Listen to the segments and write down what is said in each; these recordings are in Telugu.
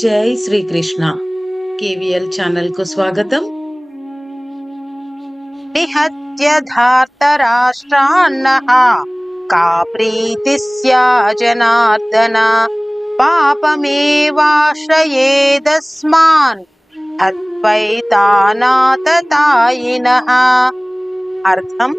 జై శ్రీకృష్ణ. కేవిఎల్ ఛానల్కు స్వాగతం. నిహత్యధార్తరాష్ట్రాన్నః కా ప్రీతి జనార్దన పాపమేవాశ్రయేదస్మాన్ అద్వైతానాతతాయినః అర్థం?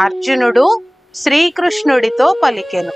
అర్జునుడు శ్రీకృష్ణుడితో పలికెను.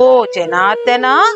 ఓ జనార్దనా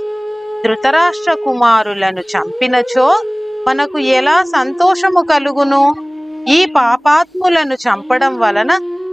ధృతరాష్ట్ర కుమారులను చంపినచో మనకు ఎలా సంతోషము కలుగును? ఈ పాపాత్ములను చంపడం వలన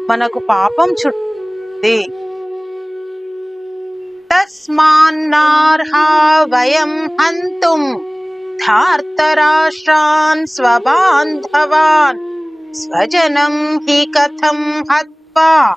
మనకు పాపం చుట్టింది. తస్మాన్నార్హా వయం హంతుం ధార్తరాష్ట్రాన్ స్వబాంధవాన్ స్వజనం హి కథం హత్వా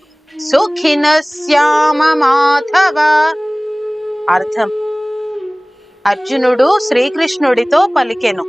సుఖిన శ్యామ మాధవ. అర్థం అర్జునుడు శ్రీకృష్ణుడితో పలికెను.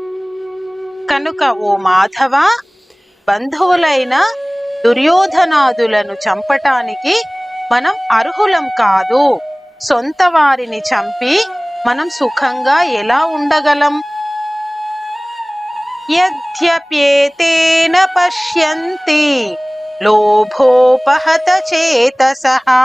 కనుక ఓ మాధవ బంధువులైన దుర్యోధనాదులను చంపటానికి మనం అర్హులం కాదు. సొంత వారిని చంపి మనం సుఖంగా ఎలా ఉండగలం? యద్యప్యేతేన పశ్యంతి లోభోపహత సహా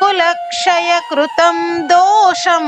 కులక్షయ కృతం దోషం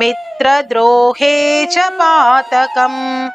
మిత్రద్రోహే చ పాతకం.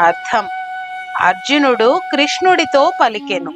అర్థం. అర్జునుడు కృష్ణుడితో పలికెను.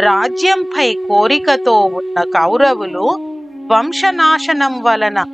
రాజ్యంపై కోరికతో ఉన్న కౌరవులు వంశనాశనం వలన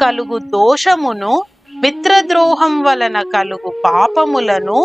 కలుగు దోషమును మిత్రద్రోహం వలన కలుగు పాపములను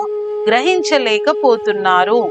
గ్రహించలేకపోతున్నారు.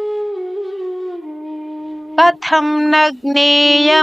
కథం నజ్ఞేయమస్మాభిః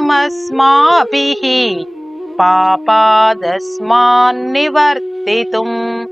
పాపాదస్మాన్నివర్తితుం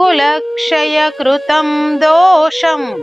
కులక్షయకృతం దోషం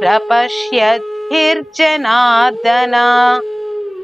ప్రపశ్యద్భిర్జనార్దన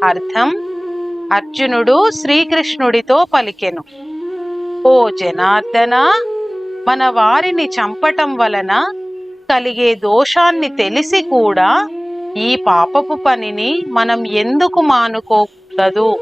అర్థం అర్జునుడు శ్రీకృష్ణుడితో పలికెను. ఓ జనార్దన మన వారిని చంపటం వలన కలిగే దోషాన్ని తెలిసి కూడా ఈ పాపపు పనిని మనం ఎందుకు మానుకోకూడదు?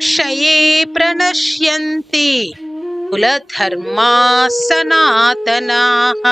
క్షయే ప్రణశ్యంతి కులధర్మా సనాతనాః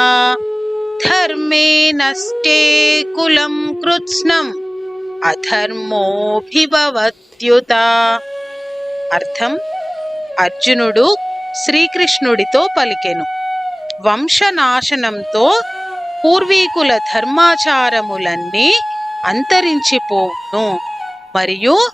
ధర్మే నష్టే కులం కృత్స్నం అధర్మోభిభవత్యుత అర్థం? అర్జునుడు శ్రీకృష్ణుడితో పలికెను. వంశనాశనంతో పూర్వీకుల ధర్మాచారములన్నీ అంతరించిపోవును. మరియు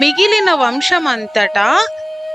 మిగిలిన వంశమంతటా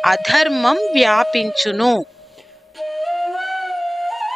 అధర్మం వ్యాపించును.